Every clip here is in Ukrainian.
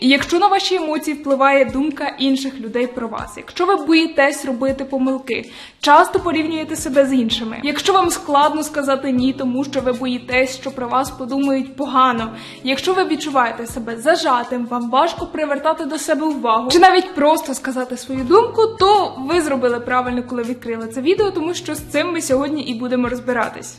І Якщо на ваші емоції впливає думка інших людей про вас, якщо ви боїтесь робити помилки, часто порівнюєте себе з іншими, якщо вам складно сказати ні, тому що ви боїтесь, що про вас подумають погано, якщо ви відчуваєте себе зажатим, вам важко привертати до себе увагу, чи навіть просто сказати свою думку, то ви зробили правильно, коли відкрили це відео, тому що з цим ми сьогодні і будемо розбиратись.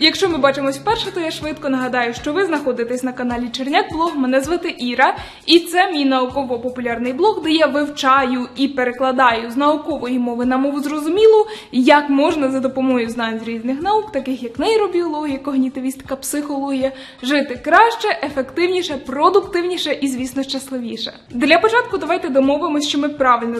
Якщо ми бачимось вперше, то я швидко нагадаю, що ви знаходитесь на каналі Черняк Блог. Мене звати Іра, і це мій науково-популярний блог, де я вивчаю і перекладаю з наукової мови на мову зрозумілу, як можна за допомогою знань з різних наук, таких як нейробіологія, когнітивістика, психологія, жити краще, ефективніше, продуктивніше і, звісно, щасливіше. Для початку давайте домовимося, що ми правильно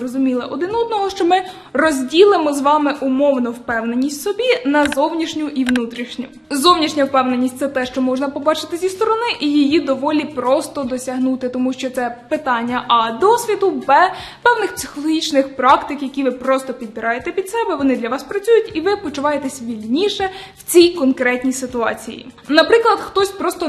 розуміли один одного, що ми розділимо з вами умовно впевненість собі на зовнішню і внутрішню. Зовнішня впевненість це те, що можна побачити зі сторони, і її доволі просто досягнути, тому що це питання а досвіду, б певних психологічних практик, які ви просто підбираєте під себе. Вони для вас працюють, і ви почуваєтесь вільніше в цій конкретній ситуації. Наприклад, хтось просто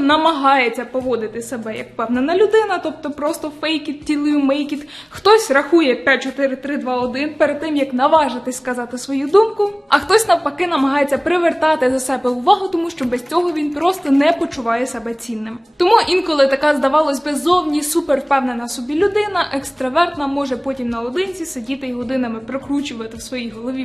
намагається поводити себе як впевнена людина, тобто просто fake it till you make it. Хтось рахує 5, 4, 3, 2, 1 перед тим, як наважитись сказати свою думку, а хтось навпаки намагається привертати до себе увагу, тому що без цього він просто не почуває себе цінним. Тому інколи така, здавалось би, зовні супер впевнена в собі людина, екстравертна, може потім наодинці сидіти і годинами прокручувати в своїй голові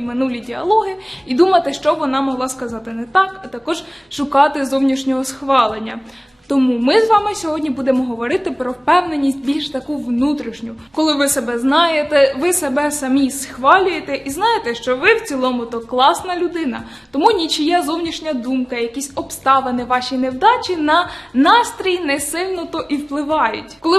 минулі діалоги і думати, що вона могла сказати не так, а також шукати зовнішнього схвалення. Тому ми з вами сьогодні будемо говорити про впевненість більш таку внутрішню, коли ви себе знаєте, ви себе самі схвалюєте і знаєте, що ви в цілому то класна людина. Тому нічия зовнішня думка, якісь обставини, ваші невдачі на настрій не сильно то і впливають. Коли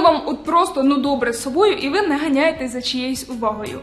вам от просто ну добре з собою, і ви не ганяєтесь за чиєюсь увагою.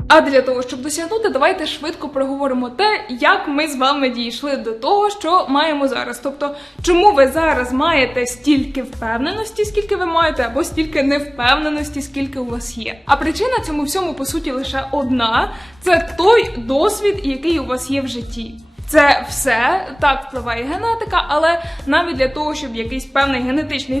А для того, щоб досягнути, давайте швидко проговоримо те, як ми з вами дійшли до того, що маємо зараз. Тобто, чому ви зараз маєте стільки впевненості, скільки ви маєте, або стільки невпевненості, скільки у вас є. А причина цьому всьому по суті лише одна: це той досвід, який у вас є в житті. Це все так впливає генетика, але навіть для того, щоб якийсь певний генетичний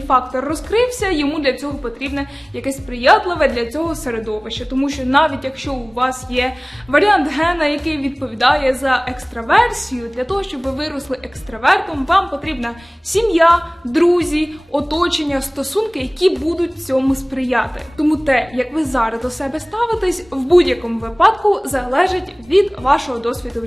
фактор розкрився, йому для цього потрібне якесь сприятливе для цього середовище. Тому що навіть якщо у вас є варіант гена, який відповідає за екстраверсію, для того, щоб ви виросли екстравертом, вам потрібна сім'я, друзі, оточення, стосунки, які будуть цьому сприяти. Тому те, як ви зараз до себе ставитесь, в будь-якому випадку залежить від вашого досвіду в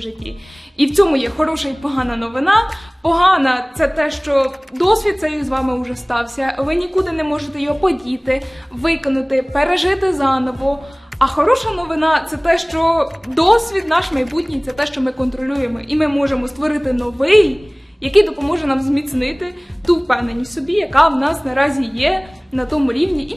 житті. І в цьому є хороша і погана новина. Погана це те, що досвід цей з вами вже стався. Ви нікуди не можете його подіти, виконати, пережити заново. А хороша новина це те, що досвід наш майбутній це те, що ми контролюємо, і ми можемо створити новий, який допоможе нам зміцнити ту впевненість собі, яка в нас наразі є на тому рівні, і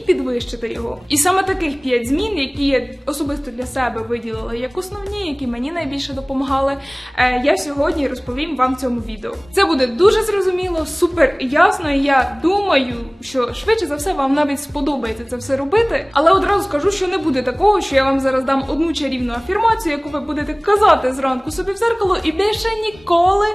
підвищити його. І саме таких п'ять змін, які я особисто для себе виділила як основні, які мені найбільше допомагали, е, я сьогодні розповім вам в цьому відео. Це буде дуже зрозуміло, супер ясно. І я думаю, що швидше за все вам навіть сподобається це все робити. Але одразу скажу, що не буде такого, що я вам зараз дам одну чарівну афірмацію, яку ви будете казати зранку собі в зеркало, і більше ніколи.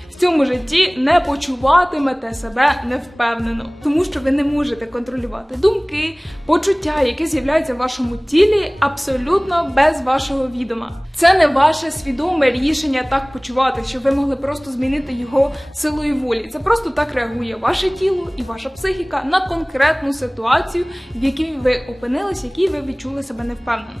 Цьому житті не почуватимете себе невпевнено, тому що ви не можете контролювати думки, почуття, які з'являються в вашому тілі, абсолютно без вашого відома. Це не ваше свідоме рішення так почувати, що ви могли просто змінити його силою волі. Це просто так реагує ваше тіло і ваша психіка на конкретну ситуацію, в якій ви опинились, в якій ви відчули себе невпевнено.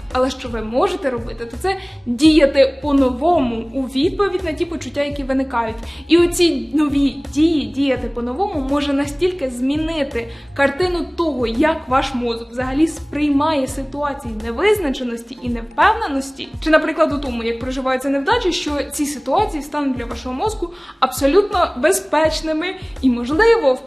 Але що ви можете робити, то це діяти по-новому у відповідь на ті почуття, які виникають. І оці нові дії діяти по-новому може настільки змінити картину того, як ваш мозок взагалі сприймає ситуації невизначеності і невпевненості, чи, наприклад, у тому, як проживаються невдачі, що ці ситуації стануть для вашого мозку абсолютно безпечними і, можливо, в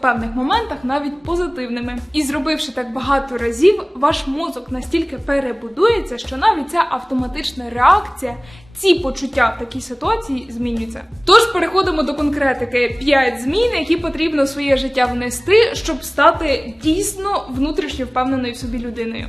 певних моментах навіть позитивними. І зробивши так багато разів, ваш мозок настільки перебудується, що навіть ця автоматична реакція ці почуття в такій ситуації змінюються. Тож переходимо до конкретики: 5 змін, які потрібно в своє життя внести, щоб стати дійсно внутрішньо впевненою в собі людиною.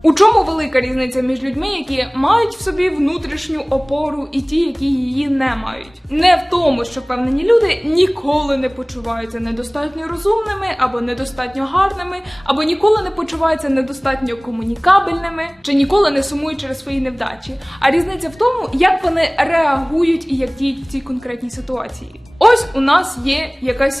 У чому велика різниця між людьми, які мають в собі внутрішню опору, і ті, які її не мають? Не в тому, що впевнені люди ніколи не почуваються недостатньо розумними, або недостатньо гарними, або ніколи не почуваються недостатньо комунікабельними, чи ніколи не сумують через свої невдачі. А різниця в тому, як вони реагують і як діють в цій конкретній ситуації. Ось у нас є якась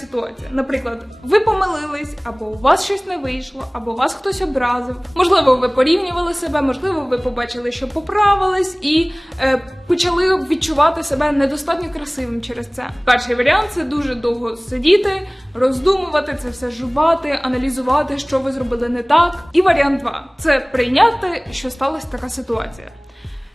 ситуація. Наприклад, ви помилились, або у вас щось не вийшло, або вас хтось образив. Можливо, ви порівнювали себе, можливо, ви побачили, що поправились, і е, почали відчувати себе недостатньо красивим через це. Перший варіант це дуже довго сидіти, роздумувати це все жувати, аналізувати, що ви зробили не так. І варіант 2 – це прийняти, що сталася така ситуація.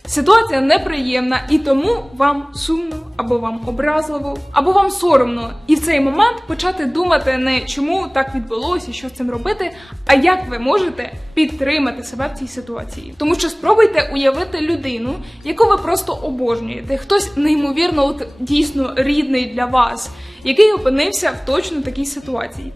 Ситуація неприємна, і тому вам сумно, або вам образливо, або вам соромно. І в цей момент почати думати не чому так відбулося, що з цим робити, а як ви можете підтримати себе в цій ситуації. Тому що спробуйте уявити людину, яку ви просто обожнюєте, хтось неймовірно от, дійсно рідний для вас, який опинився в точно такій ситуації.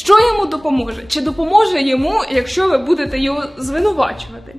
Що йому допоможе? Чи допоможе йому, якщо ви будете його звинувачувати?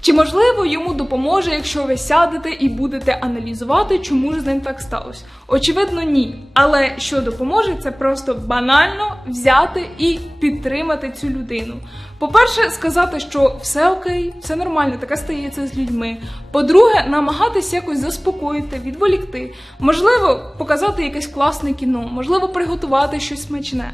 Чи можливо йому допоможе, якщо ви сядете і будете аналізувати, чому ж з ним так сталося? Очевидно, ні. Але що допоможе, це просто банально взяти і підтримати цю людину. По-перше, сказати, що все окей, все нормально, таке стається з людьми. По-друге, намагатись якось заспокоїти, відволікти. Можливо, показати якесь класне кіно, можливо, приготувати щось смачне,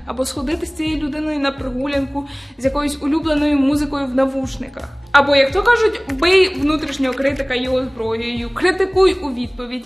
або сходити з цією людиною на прогулянку з якоюсь улюбленою музикою в навушниках. Або, як то кажуть, бий внутрішнього критика його зброєю, критикуй у відповідь.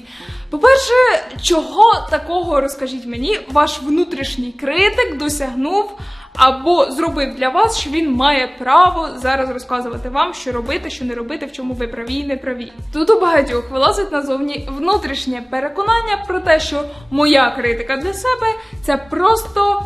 По-перше, чого такого розкажіть мені, ваш внутрішній критик досягнув або зробив для вас, що він має право зараз розказувати вам, що робити, що не робити, в чому ви праві і не праві. Тут у багатьох вилазить назовні внутрішнє переконання про те, що моя критика для себе це просто.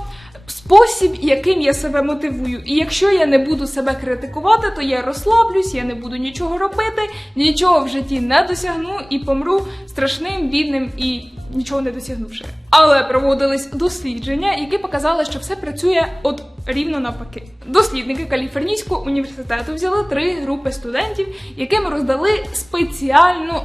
Спосіб, яким я себе мотивую, і якщо я не буду себе критикувати, то я розслаблюсь, я не буду нічого робити, нічого в житті не досягну і помру страшним, бідним і нічого не досягнувши. Але проводились дослідження, які показали, що все працює от рівно навпаки. Дослідники Каліфорнійського університету взяли три групи студентів, яким роздали спеціально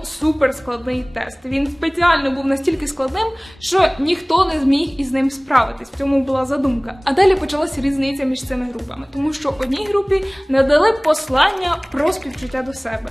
суперскладний тест. Він спеціально був настільки складним, що ніхто не зміг із ним справитись. В цьому була задумка. А далі почалася різниця між цими групами, тому що одній групі надали послання про співчуття до себе.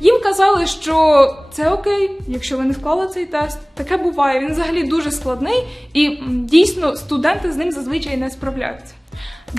Їм казали, що це окей, якщо ви не склали цей тест. Таке буває. Він взагалі дуже складний, і дійсно студенти з ним зазвичай не справляються.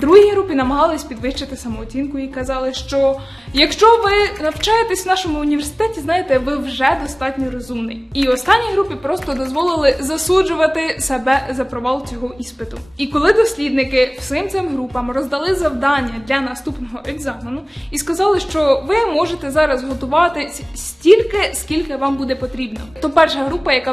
Другій групі намагались підвищити самооцінку і казали, що якщо ви навчаєтесь в нашому університеті, знаєте, ви вже достатньо розумний. І останній групі просто дозволили засуджувати себе за провал цього іспиту. І коли дослідники всім цим групам роздали завдання для наступного екзамену і сказали, що ви можете зараз готуватись стільки, скільки вам буде потрібно, то перша група, яка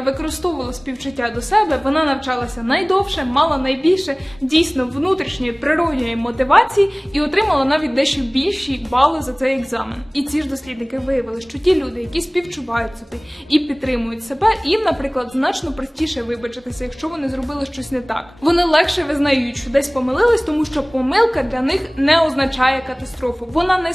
використовувала співчуття до себе, вона навчалася найдовше, мала найбільше дійсно внутрішньої природньої мотивації і отримала навіть дещо більші бали за цей екзамен. І ці ж дослідники виявили, що ті люди, які співчувають собі і підтримують себе, їм, наприклад, значно простіше вибачитися, якщо вони зробили щось не так. Вони легше визнають, що десь помилились, тому що помилка для них не означає катастрофу. Вона не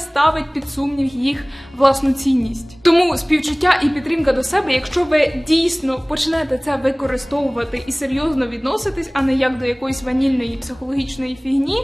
ставить під сумнів їх власну цінність. Тому співчуття і підтримка до себе, якщо ви дійсно почнете це використовувати і серйозно відноситись, а не як до якоїсь ванільної психологічної фігні,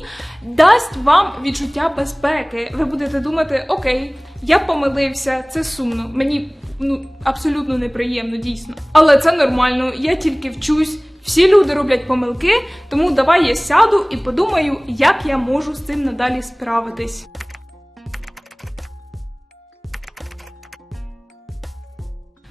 дасть вам відчуття безпеки. Ви будете думати, окей, я помилився, це сумно. Мені ну абсолютно неприємно, дійсно. Але це нормально, я тільки вчусь. Всі люди роблять помилки, тому давай я сяду і подумаю, як я можу з цим надалі справитись.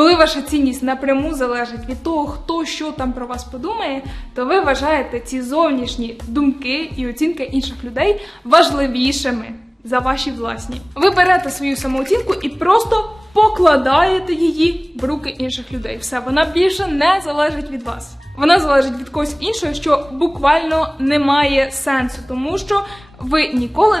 Коли ваша цінність напряму залежить від того, хто що там про вас подумає, то ви вважаєте ці зовнішні думки і оцінки інших людей важливішими за ваші власні. Ви берете свою самооцінку і просто покладаєте її в руки інших людей. Все, вона більше не залежить від вас. Вона залежить від когось іншого, що буквально не має сенсу, тому що Ви ніколи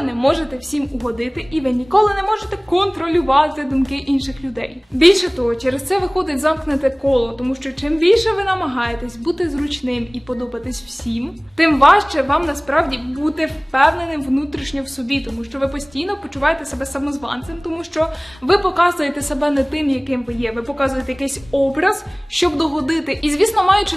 не можете всім угодити, і ви ніколи не можете контролювати думки інших людей. Більше того, через це виходить замкнете коло, тому що чим більше ви намагаєтесь бути зручним і подобатись всім, тим важче вам насправді бути впевненим внутрішньо в собі, тому що ви постійно почуваєте себе самозванцем, тому що ви показуєте себе не тим, яким ви є. Ви показуєте якийсь образ, щоб догодити. І звісно, маючи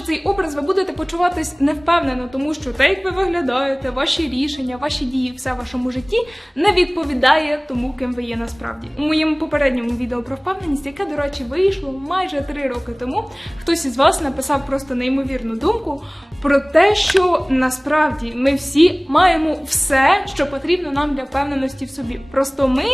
цей образ, ви будете почуватись невпевнено, тому що те, як ви виглядаєте, ваші рішення, ваші дії, все в вашому житті не відповідає тому, ким ви є насправді. У моєму попередньому відео про впевненість, яке, до речі, вийшло майже три роки тому. Хтось із вас написав просто неймовірну думку про те, що насправді ми всі маємо все, що потрібно нам для впевненості в собі. Просто ми.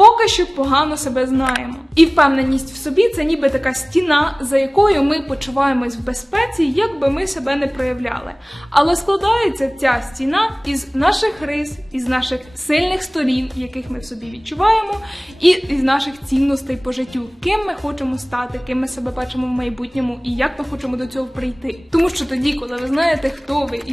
Поки що погано себе знаємо, і впевненість в собі це ніби така стіна, за якою ми почуваємось в безпеці, як би ми себе не проявляли. Але складається ця стіна із наших рис, із наших сильних сторін, яких ми в собі відчуваємо, і із наших цінностей по життю, ким ми хочемо стати, ким ми себе бачимо в майбутньому і як ми хочемо до цього прийти. Тому що тоді, коли ви знаєте, хто ви і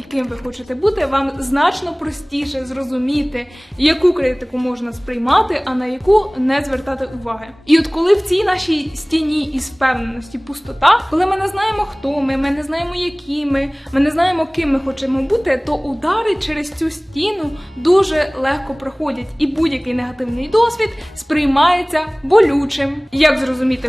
ким ви хочете бути, вам значно простіше зрозуміти, яку критику можна сприймати, а на яку не звертати уваги. І от коли в цій нашій стіні із впевненості пустота, коли ми не знаємо, хто ми, ми не знаємо, які ми, ми не знаємо, ким ми хочемо бути, то удари через цю стіну дуже легко проходять, і будь-який негативний досвід сприймається болючим. Як зрозуміти,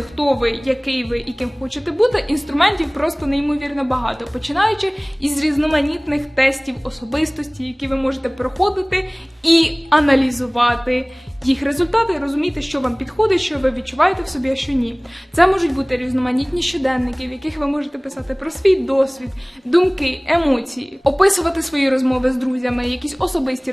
хто ви, який ви і ким хочете бути, інструментів просто неймовірно багато, починаючи із різноманітних тестів особистості, які ви можете проходити і аналізувати їх результати і розуміти, що вам підходить, що ви відчуваєте в собі, а що ні. Це можуть бути різноманітні щоденники, в яких ви можете писати про свій досвід, думки, емоції, описувати свої розмови з друзями, якісь особисті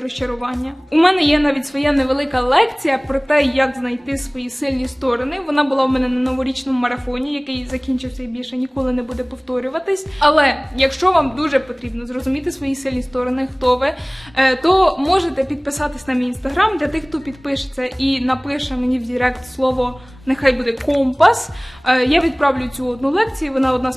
розчарування. У мене є навіть своя невелика лекція про те, як знайти свої сильні сторони. Вона була в мене на новорічному марафоні, який закінчився і більше ніколи не буде повторюватись. Але якщо вам дуже потрібно зрозуміти свої сильні сторони, хто ви, е, то можете підписатись на мій інстаграм для тих, хто підпишеться і напише мені в Директ слово нехай буде компас. Е, Я відправлю цю одну лекцію. Вона одна з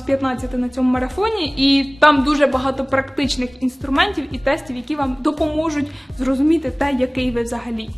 15 на цьому марафоні, і там дуже багато практичних інструментів і тестів, які вам допоможуть зрозуміти те, який ви взагалі.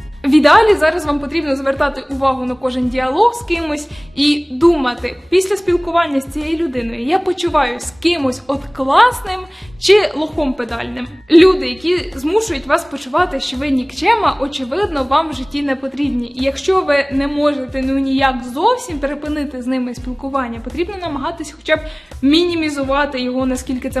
В ідеалі зараз вам потрібно звертати увагу на кожен діалог з кимось і думати після спілкування з цією людиною я почуваю з кимось от класним чи лохом педальним. Люди, які змушують вас почувати, що ви нікчема, очевидно, вам в житті не потрібні. І якщо ви не можете ну ніяк зовсім припинити з ними спілкування, потрібно намагатись хоча б мінімізувати його наскільки це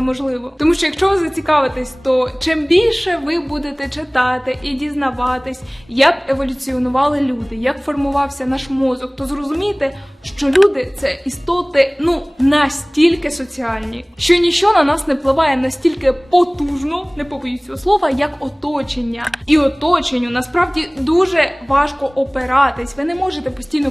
можливо. Тому що якщо ви зацікавитесь, то чим більше ви будете читати і дізнаватись, як еволюціонували люди, як формувався наш мозок, то зрозумійте, що люди це істоти ну настільки соціальні, що нічого на нас не впливає настільки потужно, не побоюсь цього слова, як оточення. І оточенню насправді дуже важко опиратись. Ви не можете постійно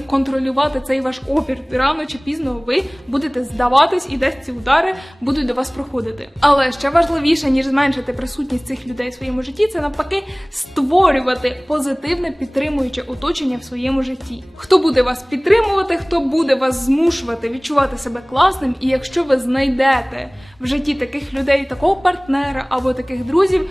контролювати цей ваш опір. Рано чи пізно ви будете здаватись, і десь ці удари будуть до вас проходити. Але ще важливіше ніж зменшити присутність цих людей в своєму житті, це навпаки створювати позитивне підтримуюче оточення в своєму житті. Хто буде вас підтримувати, хто буде вас змушувати відчувати себе класним, і якщо ви знайдете в житті таких людей, такого партнера або таких друзів,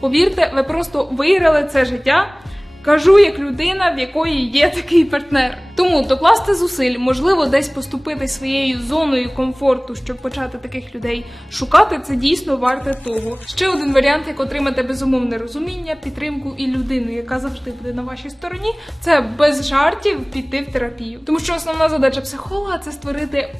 повірте, ви просто виграли це життя. Кажу як людина, в якої є такий партнер. Тому докласти зусиль, можливо, десь поступити своєю зоною комфорту, щоб почати таких людей шукати, це дійсно варте того. Ще один варіант, як отримати безумовне розуміння, підтримку і людину, яка завжди буде на вашій стороні, це без жартів піти в терапію. Тому що основна задача психолога це створити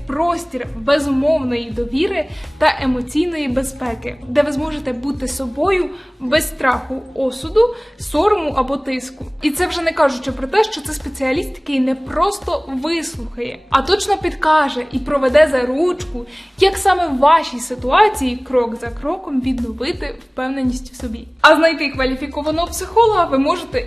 простір безумовної довіри та емоційної безпеки, де ви зможете бути собою без страху осуду, сорому або тиску. І це вже не кажучи про те, що це спеціаліст, який не просто вислухає, а точно підкаже і проведе за ручку, як саме в вашій ситуації крок за кроком відновити впевненість в собі. А знайти кваліфікованого психолога ви можете,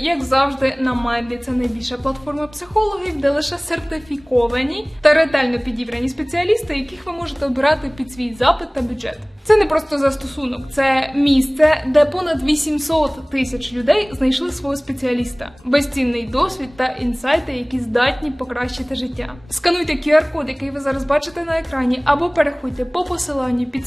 як завжди, на Майнді. Це найбільша платформа психологів, де лише сертифіковані та ретельно підібрані спеціалісти, яких ви можете обирати під свій запит та бюджет. Це не просто застосунок, це місце, де понад 800 тисяч людей знайшли свого спеціаліста, безцінний досвід та інсайти, які здатні покращити життя. Скануйте QR-код, який ви зараз бачите на екрані, або переходьте по посиланню під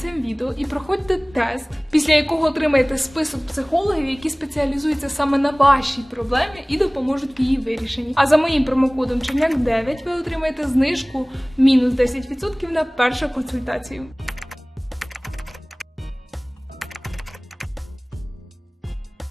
цим відео і проходьте тест, після якого отримаєте список психологів, які спеціалізуються саме на вашій проблемі і допоможуть в її вирішенні. А за моїм промокодом Черняк 9 ви отримаєте знижку мінус 10% на першу консультацію.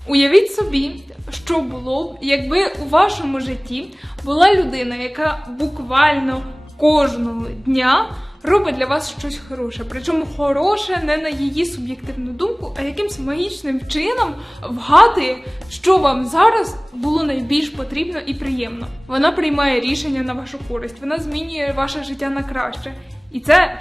Уявіть собі, що було б, якби у вашому житті була людина, яка буквально кожного дня робить для вас щось хороше. Причому хороше не на її суб'єктивну думку, а якимсь магічним чином вгадує, що вам зараз було найбільш потрібно і приємно. Вона приймає рішення на вашу користь, вона змінює ваше життя на краще. І це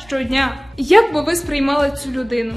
щодня. Як би ви сприймали цю людину?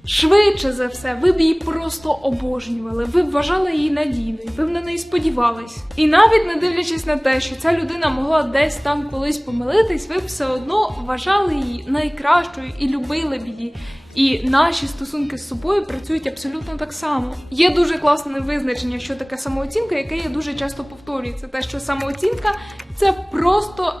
Швидше за все, ви б її просто обожнювали, ви б вважали її надійною, ви б на неї сподівались. І навіть не дивлячись на те, що ця людина могла десь там колись помилитись, ви б все одно вважали її найкращою і любили б її. І наші стосунки з собою працюють абсолютно так само. Є дуже класне визначення, що таке самооцінка, яке я дуже часто повторюю. Це те, що самооцінка це просто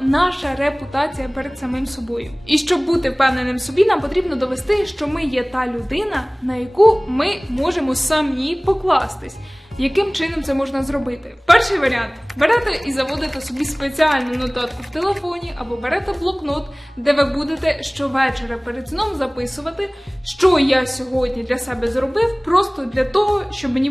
наша репутація перед самим собою. І щоб бути впевненим собі, нам потрібно довести, що ми є та людина, на яку ми можемо самі покластись. Яким чином це можна зробити? Перший варіант: берете і заводите собі спеціальну нотатку в телефоні або берете блокнот, де ви будете щовечора перед сном записувати, що я сьогодні для себе зробив, просто для того, щоб мені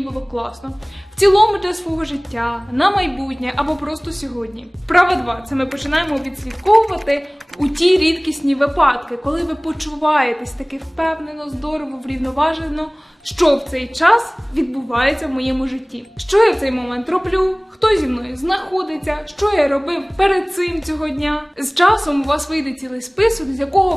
було класно. В цілому для свого життя, на майбутнє або просто сьогодні. Вправа 2. Це ми починаємо відслідковувати у ті рідкісні випадки, коли ви почуваєтесь таки впевнено, здорово, врівноважено, що в цей час відбувається в моєму житті. Що я в цей момент роблю? Хто зі мною знаходиться? Що я робив перед цим цього дня? З часом у вас вийде цілий список, з якого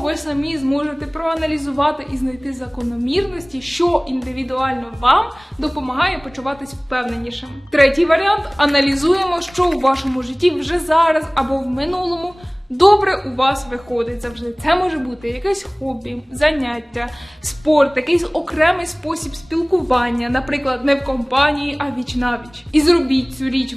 ви самі зможете проаналізувати і знайти закономірності, що індивідуально вам допомагає почуватись впевненішим. Третій варіант аналізуємо, що у вашому житті вже зараз або в минулому добре у вас виходить завжди. Це може бути якесь хобі, заняття, спорт, якийсь окремий спосіб спілкування, наприклад, не в компанії, а віч навіч. І зробіть цю річ в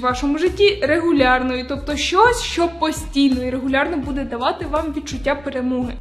вашому житті регулярною, тобто щось, що постійно і регулярно буде давати вам відчуття перемоги.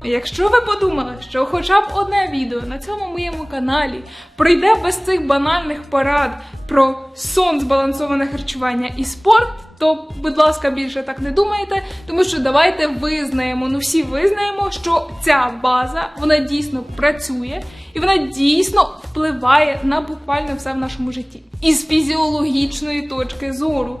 Якщо ви подумали, що хоча б одне відео на цьому моєму каналі пройде без цих банальних порад про сон, збалансоване харчування і спорт, то, будь ласка, більше так не думайте, тому що давайте визнаємо, ну всі визнаємо, що ця база вона дійсно працює і вона дійсно впливає на буквально все в нашому житті. Із фізіологічної точки зору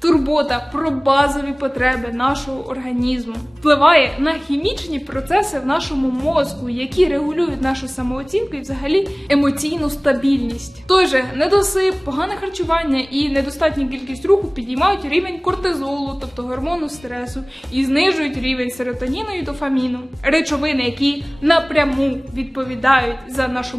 турбота про базові потреби нашого організму впливає на хімічні процеси в нашому мозку, які регулюють нашу самооцінку і взагалі емоційну стабільність. Той же недосип, погане харчування і недостатня кількість руху підіймають рівень кортизолу, тобто гормону стресу, і знижують рівень серотоніну і дофаміну, речовини, які напряму відповідають за нашу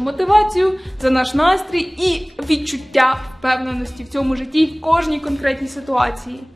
мотивацію, за наш настрій і відчуття впевненості в цьому житті в кожній конкретній ситуації.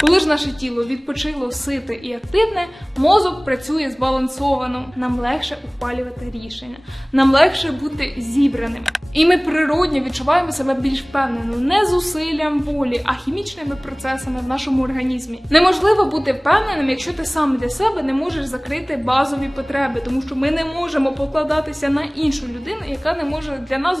Коли ж наше тіло відпочило сите і активне, мозок працює збалансовано. Нам легше ухвалювати рішення, нам легше бути зібраним. І ми природньо відчуваємо себе більш впевнено не зусиллям волі, а хімічними процесами в нашому організмі. Неможливо бути впевненим, якщо ти сам для себе не можеш закрити базові потреби, тому що ми не можемо покладатися на іншу людину, яка не може для нас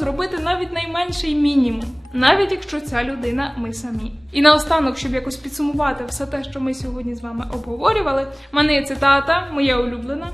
зробити навіть найменший мінімум, навіть якщо ця людина ми самі. І наостанок, щоб якось підсумувати все те, що ми сьогодні з вами обговорювали, в мене є цитата, моя улюблена.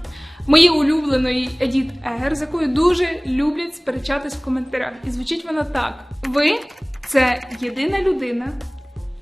Моєї улюбленої Едіт Егер, з якою дуже люблять сперечатись в коментарях. І звучить вона так: ви це єдина людина,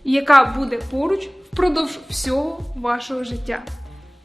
яка буде поруч впродовж всього вашого життя.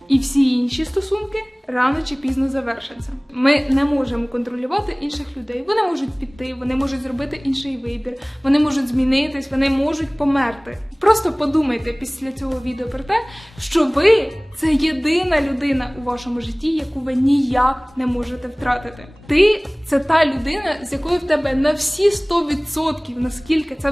І всі інші стосунки рано чи пізно завершаться. Ми не можемо контролювати інших людей. Вони можуть піти, вони можуть зробити інший вибір, вони можуть змінитись, вони можуть померти. Просто подумайте після цього відео про те, що ви це єдина людина у вашому житті, яку ви ніяк не можете втратити. Ти це та людина, з якою в тебе на всі 100%, наскільки це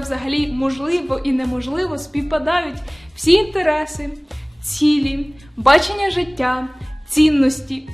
взагалі можливо і неможливо, співпадають всі інтереси цілі, бачення життя, цінності,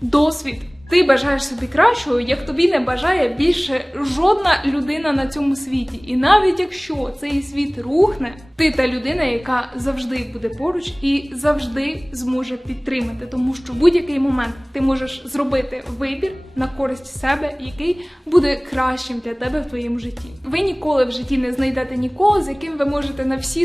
досвід. Ти бажаєш собі кращого, як тобі не бажає більше жодна людина на цьому світі. І навіть якщо цей світ рухне, ти та людина, яка завжди буде поруч і завжди зможе підтримати, тому що будь-який момент ти можеш зробити вибір на користь себе, який буде кращим для тебе в твоєму житті. Ви ніколи в житті не знайдете нікого, з яким ви можете на всі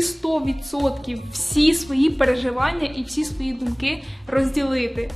100% всі свої переживання і всі свої думки розділити.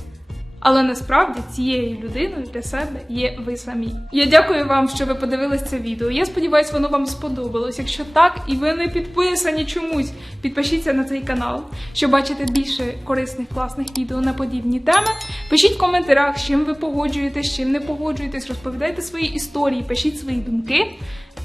Але насправді цією людиною для себе є ви самі. Я дякую вам, що ви подивились це відео. Я сподіваюся, воно вам сподобалось. Якщо так і ви не підписані чомусь, підпишіться на цей канал, щоб бачити більше корисних класних відео на подібні теми. Пишіть в коментарях, з чим ви погоджуєтесь, з чим не погоджуєтесь, розповідайте свої історії, пишіть свої думки.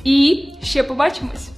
І ще побачимось!